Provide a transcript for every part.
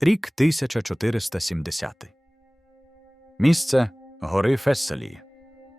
Рік 1470. Місце гори Фессалії.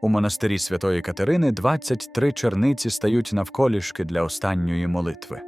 У монастирі Святої Катерини 23 черниці стають навколішки для останньої молитви.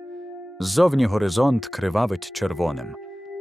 Ззовні горизонт кривавить червоним.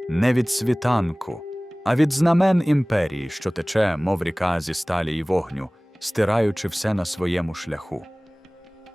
Не від світанку, а від знамен імперії, що тече, мов ріка зі сталі й вогню, стираючи все на своєму шляху.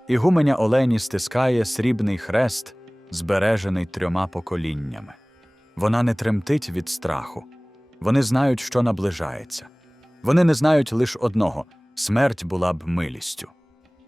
Ігуменя Олені стискає срібний хрест, збережений трьома поколіннями. Вона не тремтить від страху. Вони знають, що наближається. Вони не знають лише одного смерть була б милістю.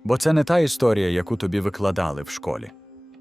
Бо це не та історія, яку тобі викладали в школі.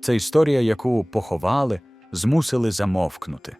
Це історія, яку поховали, змусили замовкнути.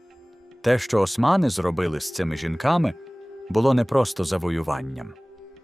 Те, що османи зробили з цими жінками, було не просто завоюванням.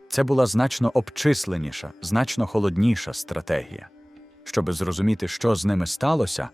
Це була значно обчисленіша, значно холодніша стратегія. Щоби зрозуміти, що з ними сталося,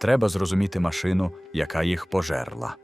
треба зрозуміти машину, яка їх пожерла.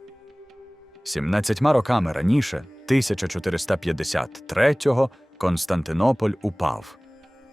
17 роками раніше, 1453-го, Константинополь упав.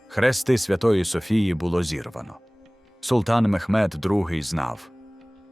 Хрести Святої Софії було зірвано. Султан Мехмед II знав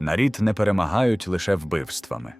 нарід не перемагають лише вбивствами,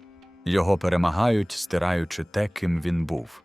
його перемагають, стираючи те, ким він був.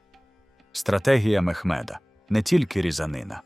Стратегія Мехмеда не тільки різанина.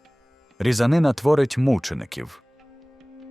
Різанина творить мучеників.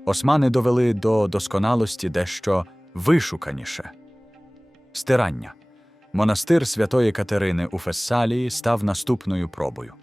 Османи довели до досконалості дещо вишуканіше. Стирання. Монастир Святої Катерини у Фессалії став наступною пробою.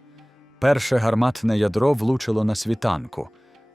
Перше гарматне ядро влучило на світанку,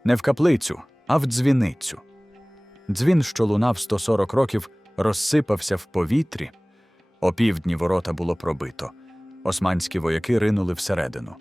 не в каплицю, а в дзвіницю. Дзвін, що лунав 140 років, розсипався в повітрі. Опівдні ворота було пробито. Османські вояки ринули всередину.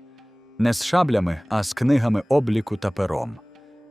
Не з шаблями, а з книгами обліку та пером.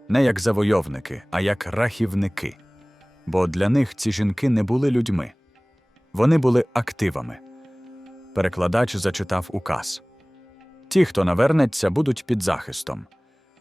Не як завойовники, а як рахівники. Бо для них ці жінки не були людьми. Вони були активами. Перекладач зачитав указ. Ті, хто навернеться, будуть під захистом.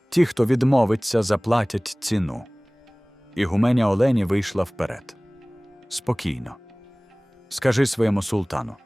Ті, хто відмовиться, заплатять ціну. Ігуменя Олені вийшла вперед. Спокійно. Скажи своєму султану.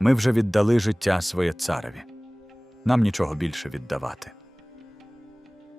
Ми вже віддали життя своє цареві. Нам нічого більше віддавати.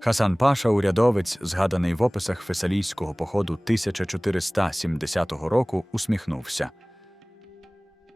Хасан Паша, урядовець, згаданий в описах фесалійського походу 1470 року, усміхнувся.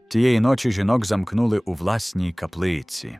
Тієї ночі жінок замкнули у власній каплиці,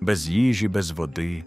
без їжі, без води.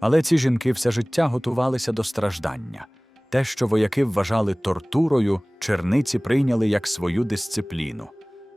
Але ці жінки все життя готувалися до страждання. Те, що вояки вважали тортурою, черниці прийняли як свою дисципліну.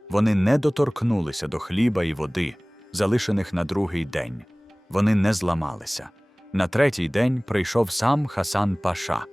Вони не доторкнулися до хліба і води, залишених на другий день. Вони не зламалися. На третій день прийшов сам Хасан Паша.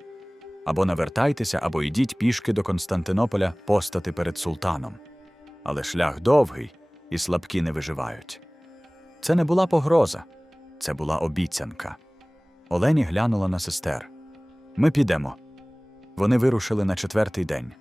Або навертайтеся, або йдіть пішки до Константинополя постати перед султаном. Але шлях довгий, і слабкі не виживають. Це не була погроза, це була обіцянка. Олені глянула на сестер. Ми підемо. Вони вирушили на четвертий день.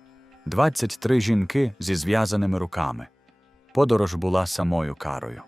23 жінки зі зв'язаними руками. Подорож була самою карою.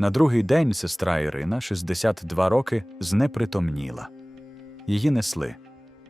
На другий день сестра Ірина, 62 роки, знепритомніла. Її несли,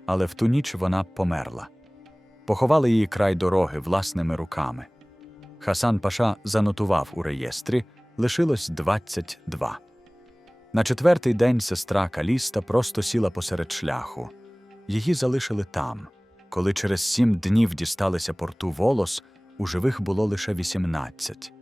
але в ту ніч вона померла. Поховали її край дороги власними руками. Хасан Паша занотував у реєстрі, лишилось 22. На четвертий день сестра Каліста просто сіла посеред шляху. Її залишили там. Коли через сім днів дісталися порту волос, у живих було лише 18.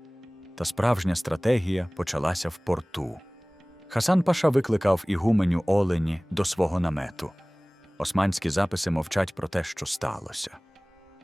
Та справжня стратегія почалася в порту. Хасан Паша викликав ігуменю Олені до свого намету. Османські записи мовчать про те, що сталося.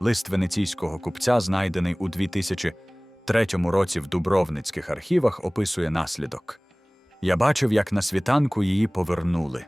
Лист венеційського купця, знайдений у 2003 році в Дубровницьких архівах, описує наслідок. Я бачив, як на світанку її повернули.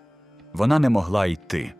Вона не могла йти.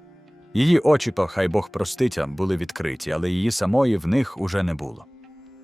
Її очі, то хай Бог проститя, були відкриті, але її самої в них уже не було.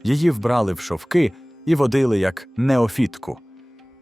Її вбрали в шовки і водили як неофітку.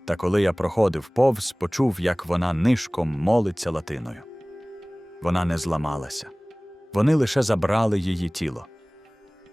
Та коли я проходив повз, почув, як вона нишком молиться латиною. Вона не зламалася. Вони лише забрали її тіло.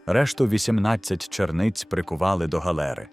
Решту 18 черниць прикували до галери.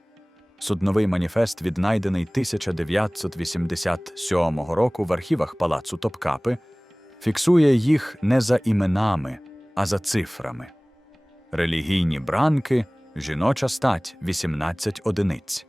Судновий маніфест, віднайдений 1987 року в архівах палацу Топкапи, фіксує їх не за іменами, а за цифрами. Релігійні бранки, жіноча стать 18 одиниць.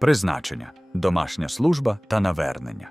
Призначення, домашня служба та навернення.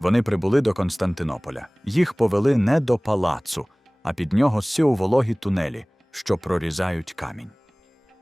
Вони прибули до Константинополя. Їх повели не до палацу, а під нього сі у вологі тунелі, що прорізають камінь.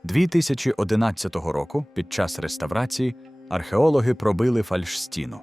2011 року, під час реставрації, археологи пробили фальшстіну.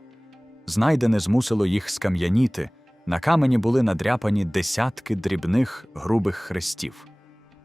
Знайдене змусило їх скам'яніти, на камені були надряпані десятки дрібних грубих хрестів,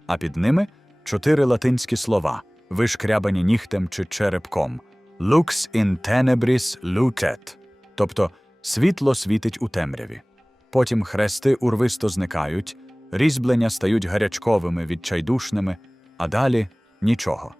а під ними чотири латинські слова, вишкрябані нігтем чи черепком Lux in tenebris lucet, тобто світло світить у темряві. Потім хрести урвисто зникають, різьблення стають гарячковими, відчайдушними, а далі нічого.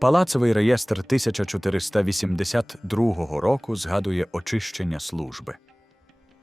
Палацовий реєстр 1482 року згадує очищення служби,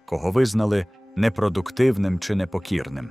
кого визнали непродуктивним чи непокірним.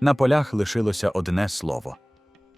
На полях лишилося одне слово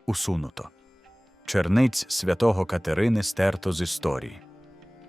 усунуто. Черниць святого Катерини стерто з історії.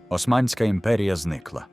Османська імперія зникла.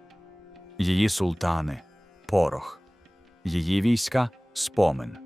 Її султани порох, її війська спомин.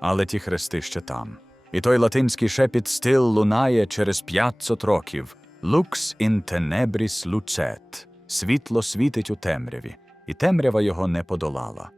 Але ті хрести ще там. І той латинський шепіт стил лунає через 500 років. Lux in tenebris lucet. Світло світить у темряві, і темрява його не подолала.